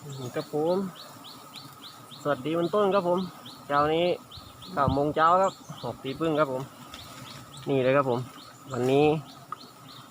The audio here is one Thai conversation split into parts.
ครับผม สวัสดีวันต้นครับผม เช้านี้เก้าโมงเช้าครับหกตีพึ่งครับผม นี่เลยครับผม วันนี้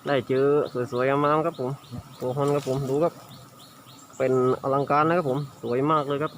ได้เจอสวยๆงามๆครับผมตัวฮอนครับผมดูครับ เป็นอลังการนะครับผม สวยมากเลยครับ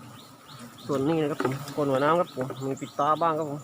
ส่วนนี้นะครับผมคนหัวน้ำครับผม มีปิดตาบ้างครับผม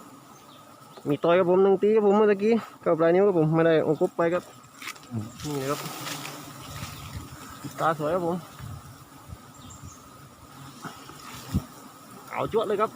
มีต่อยครับผมหนึ่งตีครับผมเมื่อกี้กับปลายนิ้วครับผมไม่ได้เอากบไปครับ นี่นะครับปิดตาสวยครับผม เอาจวดเลยครับ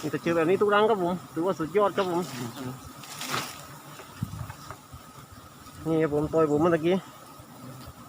นี่จะเจอแบบนี้ทุกครั้งครับผมถือว่าสุดยอดครับผม นี่ครับผมต่อยผมเมื่อกี้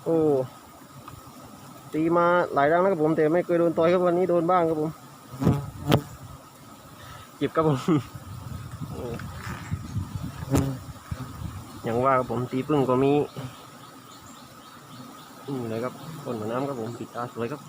โอ้ตีมาหลายครั้งแล้วครับผมแต่ไม่เคยโดนต่อยครับวันนี้โดนบ้างครับผมเจ็บครับผมโอ้อย่างว่าครับผมตีพึ่งก็มีนี่เลยครับคนหัวน้ำครับผมปิดตาสวยครับ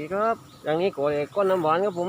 เคครับ อย่างนี้ก็เลยก้อนน้ำหวานครับผม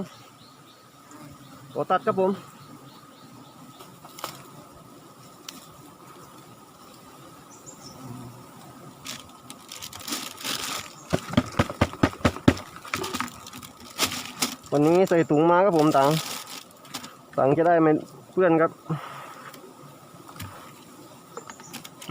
ก็ตัดครับผมวันนี้ใส่ถุงมาครับผมตังตังจะได้ไม่เพื่อนครับ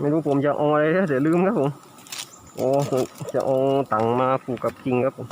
ไม่รู้ผมจะเอาอะไรเดี๋ยวลืมครับผม โอ้จะเอาตังมาผูกกับกิ่งครับผม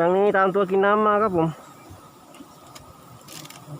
อย่างนี้ตามตัวกินน้ำมาครับผม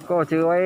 ก็เจอไว้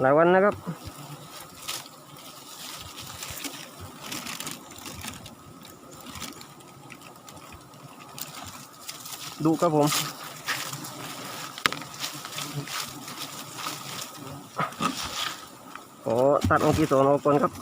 หลายวันนะครับ ดูครับผมขอตัดองกีโซนออกก่อนครับ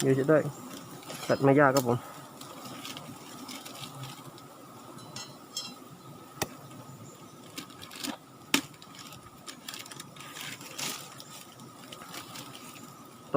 เดี๋ยวจะได้ ตัดไม่ยากครับผม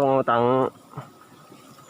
ต้องเอาตัง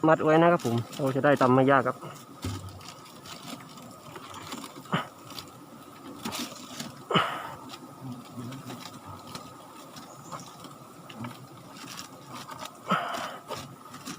มัดไว้นะครับผมเราจะได้ตำไม่ยากครับ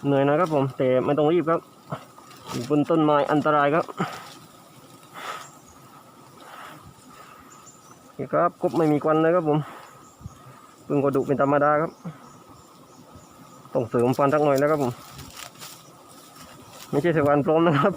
เหนื่อยนะครับผมแต่ไม่ต้องรีบครับอยู่บนต้นไม้อันตรายครับนี่ครับกบไม่มีควันเลยครับผมเพึ่งกระดูกเป็นธรรมดาครับ ต้องเสริมฟันสักหน่อยนะครับผมไม่ใช่สวรรค์พร้อมนะครับ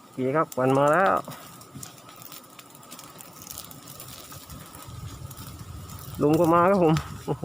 โอเคครับฟันมาแล้ว ลุงก็มาครับผม โอ้โห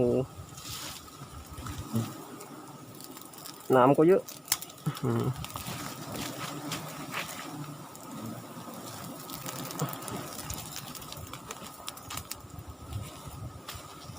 น้ำก็เยอะอื้อหือ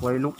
ไว้ลุก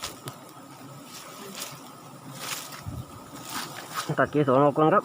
ตัดเกสรออกก่อนครับ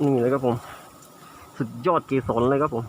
นี่เลยครับผม สุดยอดเกสรเลยครับผม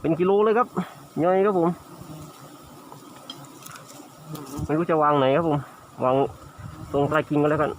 เป็นกิโลเลยครับย่อยครับผมไม่รู้จะวางไหนครับผม วาง ตรงใต้กิ่งก็แล้วกัน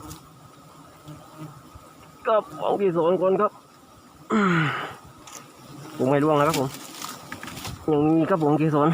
ก็ของที่สองคนครับผมไม่ร่วงแล้วครับผมยังมีครับผมเกสน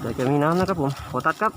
แต่จะมีน้ำนะครับผมขอตัดครับ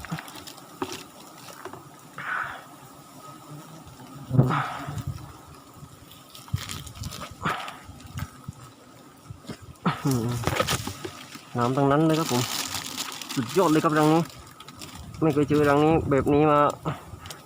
น้ำทั้งนั้นเลยครับผม สุดยอดเลยครับรังนี้ ไม่เคยเจอรังนี้แบบนี้มา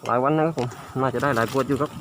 หลายวันนะครับผม น่าจะได้หลายกวดอยู่ครับ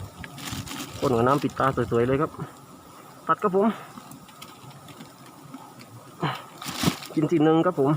ก้นหัวน้ำปิดตาสวยๆเลยครับ ตัดครับผม กินทีหนึ่งครับผม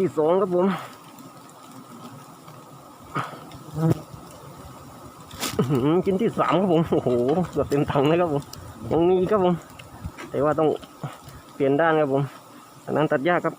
ที่สองครับผมชิ้นที่สามครับผม โอ้โหเกือบเต็มถังเลยครับผมยังมีอีกครับผม แต่ว่าต้องเปลี่ยนด้านครับผมอันนั้นตัดยากครับ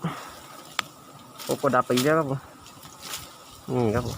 โอ้กระดับไปแล้วครับผมนี่ครับผ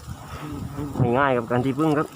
มง่ายกับการที่พึ่งครับ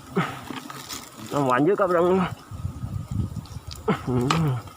น้ำหวานเยอะครับรังนี้อื้อหือ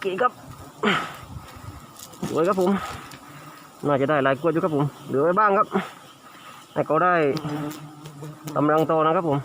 กี่ ครับสวยครับผม น่าจะได้หลายกวดอยู่ครับผม เหลือไว้บ้างครับแต่ก็ได้กำลังโตนะครับผม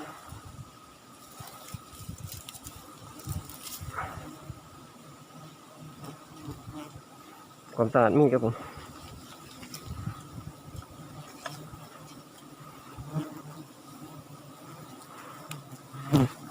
ความสะอาดมีครับผม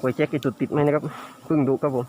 ควยเช็คกี่จุดติดไหมนะครับพึ่งดูครับผม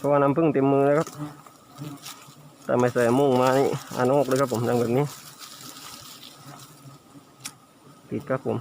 เพราะว่าน้ำพึ่งเต็มมือแล้วครับแต่ไม่ใส่มุ่งมานี่อานอกเลยครับผมดังแบบนี้ปิดครับผม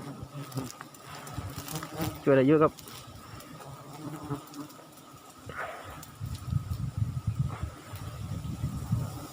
ช่วยได้เยอะครับ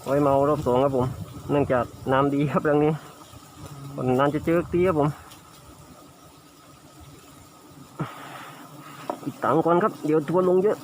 ไว้เมารอบสองครับผม เนื่องจากน้ำดีครับเรื่องนี้คนนั้นจะเจอตีครับผม อีกตังก่อนครับ เดี๋ยวทัวลงเยอะ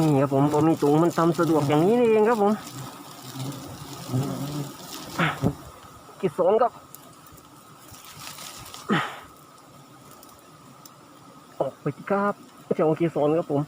นี่ครับผมผมมีถุงมันทำสะดวกอย่างนี้นี่เองครับผมกิสอนครับออกไปครับเจ้ากิสอนครับผม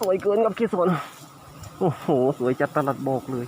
สวยเกินครับกิสอนโอ้โห สวยจัดตลัดบอกเลย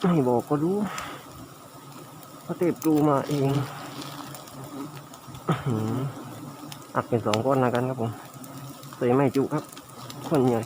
ไม่บอกก็รู้พระเทพดูมาเองอื้อหืออัดเป็นสองก้อนนะกันครับผมใส่ไม่จุครับ คนใหญ่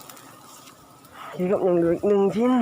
ที่ครับยังเหลืออีกหนึ่งชิ้น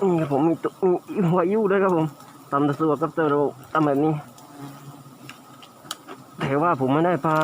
นี่ครับผมมีตุมีหัวยูด้วยครับผมตำตะสัวกับเตอร์โรตำแบบนี้ แต่ว่าผมไม่ได้ปลา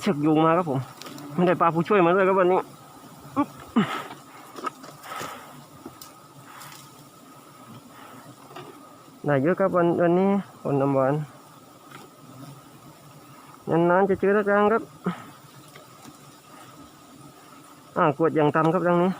เชือกยูงมาครับผม ไม่ได้ปลาผู้ช่วยมาด้วยครับวันนี้ได้เยอะครับวันวันนี้คนน้ำหวาน นานๆจะเจอสักครั้งครับอ่ากวดอย่างต่ำครับครั้งนี้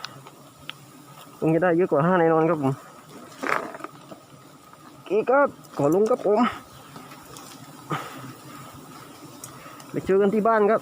คงจะได้เยอะกว่าห้าแน่นอนครับผมกี่ครับขอลงครับผมไปเจอกันที่บ้านครับ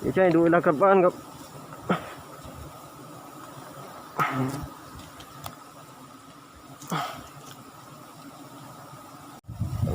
เดี๋ยวจะให้ดูเวลากลับบ้านครับ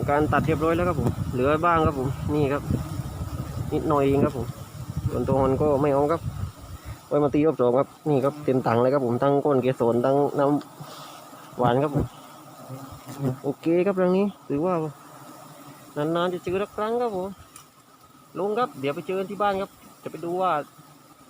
การตัดเรียบร้อยแล้วครับผม เหลือบ้างครับผม นี่ครับ นิดหน่อยเองครับผม ส่วนตัวมันก็ไม่เอาครับ ไว้มาตีรอบสองครับ นี่ครับเต็มถังเลยครับผม ทั้งก้นเกสรทั้งน้ำหวานครับผม โอเคครับเรื่องนี้ถือว่านานๆจะเจอสักครั้งครับผมลงครับ เดี๋ยวไปเจอที่บ้านครับ จะไปดูว่า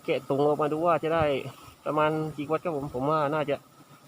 แกะตรงออกมาดูว่าจะได้ประมาณกี่ขวดครับผม ผมว่าน่าจะ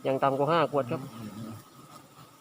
ยังต่ำกว่าห้าขวดครับ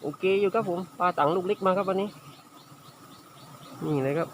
โอเคอยู่ครับผมปลาตังลูกเล็กมาครับวันนี้ นี่เลยครับ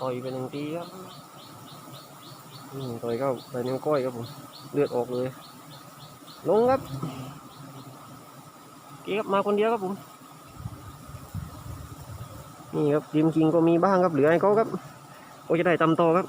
ต่อยไปหนึ่งทีครับนี่ต่อยเข้าไปนิ้วก้อยครับผมเลือดออกเลยลงครับเก็บมาคนเดียวครับผม นี่ครับริมจริงก็มีบ้างครับเหลือให้เขาครับก็จะได้ตำโตครับ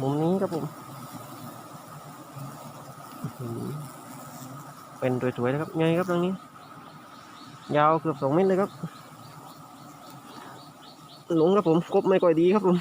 มุมนี้ครับผมเป็นสวยๆนะครับไงครับตรงนี้ ยาวเกือบสองเมตรเลยครับหลงครับผมกบไม่ก่อยดีครับผม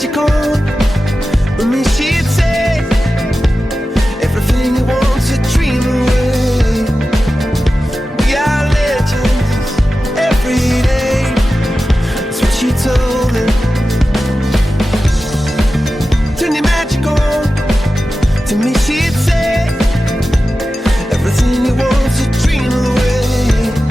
magical